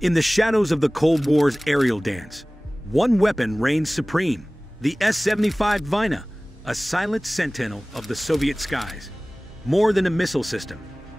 In the shadows of the Cold War's aerial dance, one weapon reigns supreme, the S-75 Dvina, a silent sentinel of the Soviet skies. More than a missile system,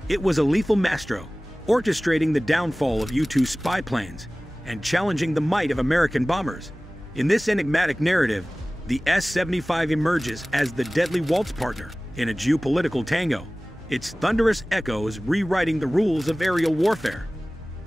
it was a lethal maestro, orchestrating the downfall of U-2 spy planes and challenging the might of American bombers. In this enigmatic narrative, the S-75 emerges as the deadly waltz partner in a geopolitical tango, its thunderous echoes rewriting the rules of aerial warfare.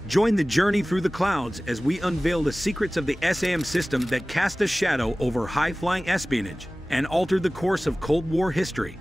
Join the journey through the clouds as we unveil the secrets of the SAM system that cast a shadow over high-flying espionage and altered the course of Cold War history.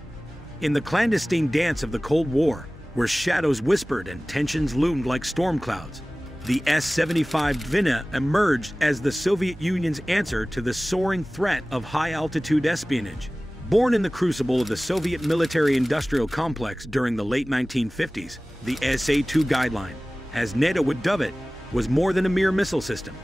In the clandestine dance of the Cold War, where shadows whispered and tensions loomed like storm clouds, the S-75 Dvina emerged as the Soviet Union's answer to the soaring threat of high-altitude espionage. Born in the crucible of the Soviet military-industrial complex during the late 1950s, the SA-2 guideline as NATO would dub it, was more than a mere missile system.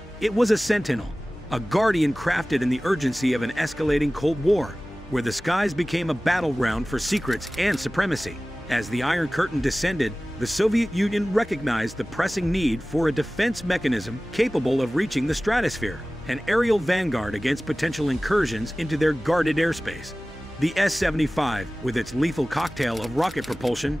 It was a sentinel, a guardian crafted in the urgency of an escalating Cold War, where the skies became a battleground for secrets and supremacy. As the Iron Curtain descended, the Soviet Union recognized the pressing need for a defense mechanism capable of reaching the stratosphere, an aerial vanguard against potential incursions into their guarded airspace. The S-75, with its lethal cocktail of rocket propulsion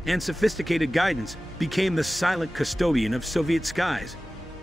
and sophisticated guidance, became the silent custodian of Soviet skies,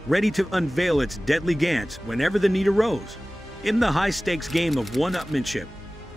ready to unveil its deadly gants whenever the need arose. In the high-stakes game of one-upmanship,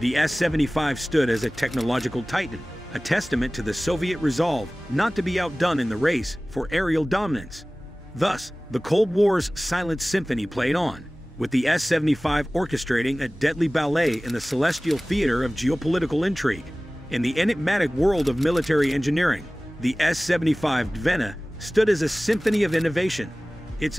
the S-75 stood as a technological titan, a testament to the Soviet resolve not to be outdone in the race for aerial dominance. Thus, the Cold War's silent symphony played on, with the S-75 orchestrating a deadly ballet in the celestial theater of geopolitical intrigue. In the enigmatic world of military engineering, the S-75 Dvina stood as a symphony of innovation, its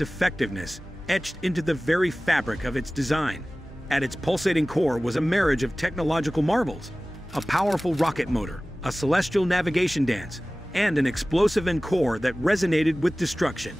effectiveness etched into the very fabric of its design. At its pulsating core was a marriage of technological marvels, a powerful rocket motor, a celestial navigation dance, and an explosive end core that resonated with destruction.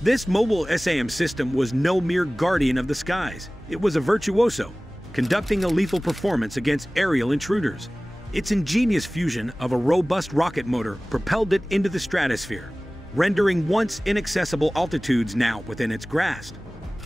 This mobile SAM system was no mere guardian of the skies. It was a virtuoso, conducting a lethal performance against aerial intruders. Its ingenious fusion of a robust rocket motor propelled it into the stratosphere, rendering once inaccessible altitudes now within its grasp.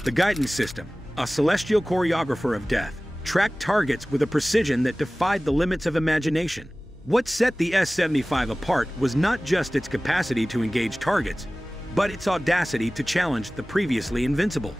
The guidance system, a celestial choreographer of death, tracked targets with a precision that defied the limits of imagination. What set the S-75 apart was not just its capacity to engage targets, but its audacity to challenge the previously invincible.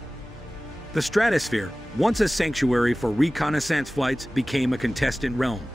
The stratosphere, once a sanctuary for reconnaissance flights, became a contested realm.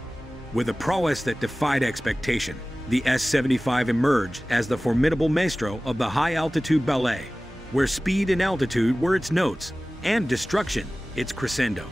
With a prowess that defied expectation, the S-75 emerged as the formidable maestro of the high-altitude ballet, where speed and altitude were its notes, and destruction its crescendo.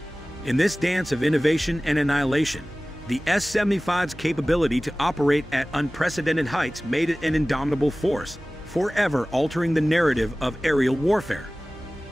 In this dance of innovation and annihilation, the S-75's capability to operate at unprecedented heights made it an indomitable force, forever altering the narrative of aerial warfare.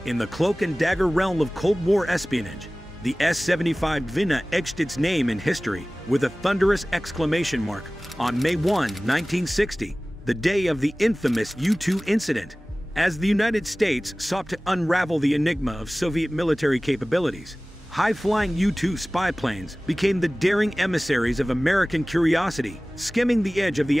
In the cloak and dagger realm of Cold War espionage, the S-75 Dvina etched its name in history with a thunderous exclamation mark on May 1, 1960, the day of the infamous U-2 incident, as the United States sought to unravel the enigma of Soviet military capabilities. High-flying U-2 spy planes became the daring emissaries of American curiosity, skimming the edge of the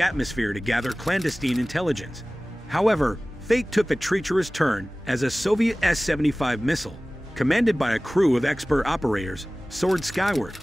atmosphere to gather clandestine intelligence. However, fate took a treacherous turn as a Soviet S-75 missile, commanded by a crew of expert operators, soared skyward.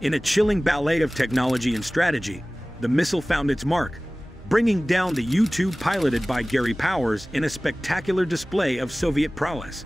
In a chilling ballet of technology and strategy, the missile found its mark, bringing down the U-2 piloted by Gary Powers in a spectacular display of Soviet prowess.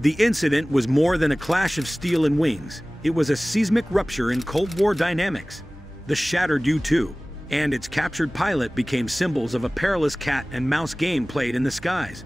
The incident was more than a clash of steel and wings. It was a seismic rupture in Cold War dynamics. The shattered U-2, and its captured pilot became symbols of a perilous cat and mouse game played in the skies.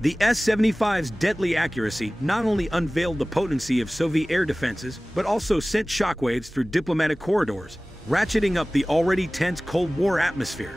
The S-75's deadly accuracy not only unveiled the potency of Soviet air defenses, but also sent shockwaves through diplomatic corridors, ratcheting up the already tense Cold War atmosphere.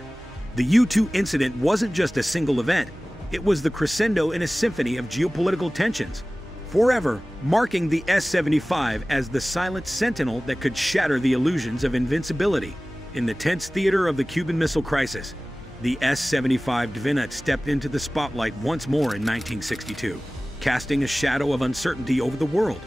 The U-2 incident wasn't just a single event, it was the crescendo in a symphony of geopolitical tensions, forever marking the S-75 as the silent sentinel that could shatter the illusions of invincibility. In the tense theater of the Cuban Missile Crisis, the S-75 Dvina stepped into the spotlight once more in 1962, casting a shadow of uncertainty over the world.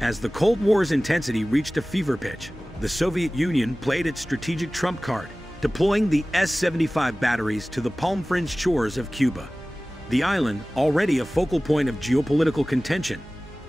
As the Cold War's intensity reached a fever pitch, the Soviet Union played its strategic trump card, deploying the S-75 batteries to the palm-fringed shores of Cuba. The island, already a focal point of geopolitical contention,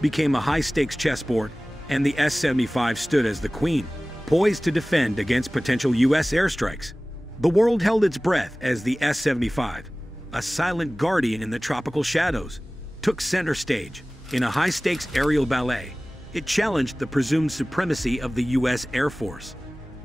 became a high-stakes chessboard, and the S-75 stood as the queen, poised to defend against potential U.S. airstrikes. The world held its breath as the S-75, a silent guardian in the tropical shadows, took center stage in a high-stakes aerial ballet. It challenged the presumed supremacy of the U.S. Air Force.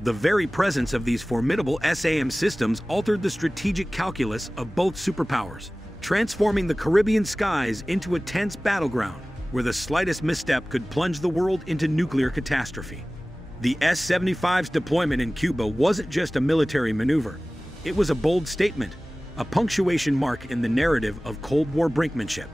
The very presence of these formidable SAM systems altered the strategic calculus of both superpowers, transforming the Caribbean skies into a tense battleground where the slightest misstep could plunge the world into nuclear catastrophe. The S-75's deployment in Cuba wasn't just a military maneuver. It was a bold statement, a punctuation mark in the narrative of Cold War brinkmanship.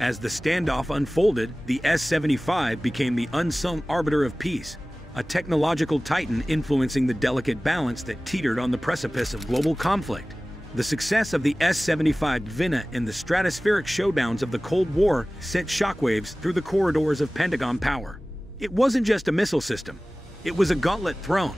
As the standoff unfolded, the S-75 became the unsung arbiter of peace, a technological titan influencing the delicate balance that teetered on the precipice of global conflict. The success of the S-75 Dvina in the stratospheric showdowns of the Cold War sent shockwaves through the corridors of Pentagon power. It wasn't just a missile system, it was a gauntlet thrown,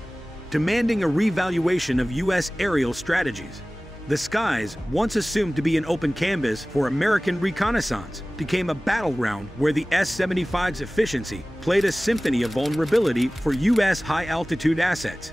demanding a revaluation of U.S. aerial strategies. The skies, once assumed to be an open canvas for American reconnaissance, became a battleground where the S-75's efficiency played a symphony of vulnerability for U.S. high-altitude assets.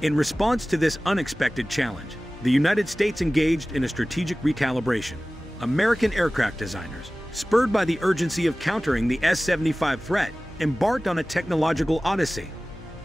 In response to this unexpected challenge, the United States engaged in a strategic recalibration. American aircraft designers, spurred by the urgency of countering the S-75 threat, embarked on a technological odyssey.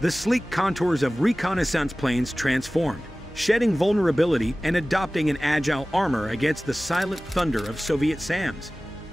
The sleek contours of reconnaissance planes transformed, shedding vulnerability and adopting an agile armor against the silent thunder of Soviet SAMs.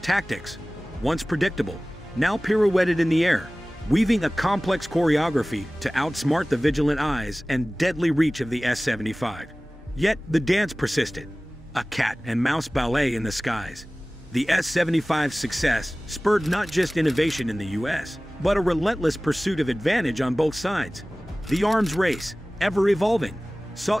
Tactics, once predictable, now pirouetted in the air, weaving a complex choreography to outsmart the vigilant eyes and deadly reach of the S-75. Yet the dance persisted, a cat and mouse ballet in the skies. The S-75's success spurred not just innovation in the US, but a relentless pursuit of advantage on both sides. The arms race, ever evolving, saw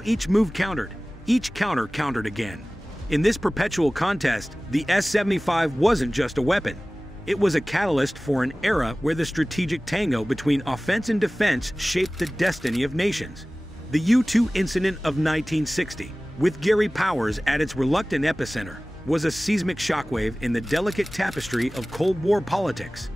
each move countered, each counter countered again. In this perpetual contest, the S-75 wasn't just a weapon. It was a catalyst for an era where the strategic tango between offense and defense shaped the destiny of nations. The U-2 incident of 1960, with Gary Powers at its reluctant epicenter, was a seismic shockwave in the delicate tapestry of Cold War politics.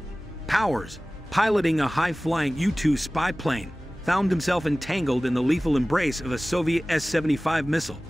Powers, piloting a high-flying U-2 spy plane, found himself entangled in the lethal embrace of a Soviet S-75 missile.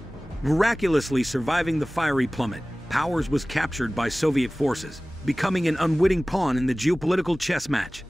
Miraculously surviving the fiery plummet, Powers was captured by Soviet forces, becoming an unwitting pawn in the geopolitical chess match.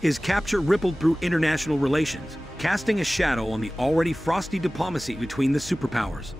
His capture rippled through international relations, casting a shadow on the already frosty diplomacy between the superpowers.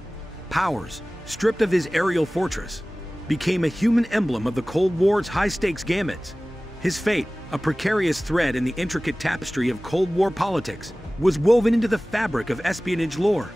Powers, stripped of his aerial fortress, became a human emblem of the Cold War's high-stakes gambits. His fate, a precarious thread in the intricate tapestry of Cold War politics, was woven into the fabric of espionage lore.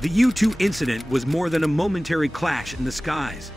The U-2 incident was more than a momentary clash in the skies.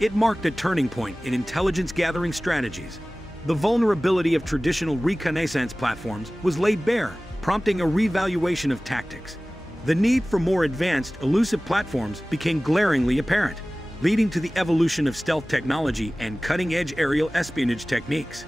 It marked a turning point in intelligence-gathering strategies, the vulnerability of traditional reconnaissance platforms was laid bare, prompting a revaluation of tactics. The need for more advanced, elusive platforms became glaringly apparent, leading to the evolution of stealth technology and cutting-edge aerial espionage techniques.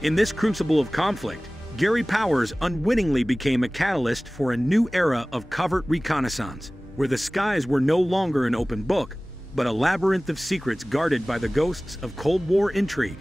In this crucible of conflict, Gary Powers unwittingly became a catalyst for a new era of covert reconnaissance, where the skies were no longer an open book, but a labyrinth of secrets guarded by the ghosts of Cold War intrigue.